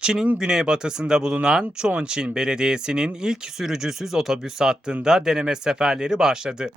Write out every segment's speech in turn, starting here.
Çin'in güneybatısında bulunan Chongqing Belediyesi'nin ilk sürücüsüz otobüs hattında deneme seferleri başladı.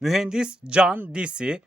Mühendis Can Disi,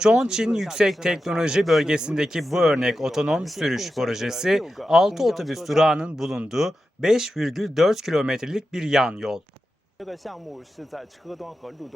Chongqing Yüksek Teknoloji Bölgesi'ndeki bu örnek otonom sürüş projesi 6 otobüs durağının bulunduğu 5,4 kilometrelik bir yan yol.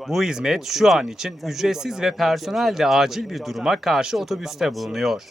Bu hizmet şu an için ücretsiz ve personel de acil bir duruma karşı otobüste bulunuyor.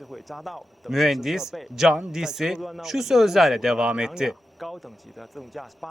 Mühendis Can Disi şu sözlerle devam etti.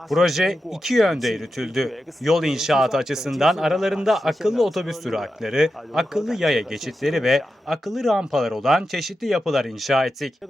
Proje iki yönde yürütüldü. Yol inşaatı açısından aralarında akıllı otobüs durakları, akıllı yaya geçitleri ve akıllı rampalar olan çeşitli yapılar inşa ettik.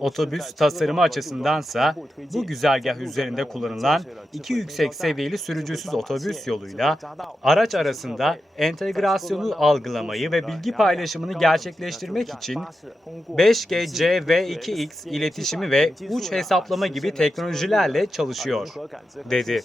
Otobüs tasarımı açısındansa bu güzergah üzerinde kullanılan iki yüksek seviyeli sürücüsüz otobüs yoluyla araç arasında entegrasyonu algılamayı ve bilgi paylaşımını gerçekleştirmek için 5G, C ve 2X iletişimi ve uç hesaplama gibi teknolojilerle çalışıyor, dedi.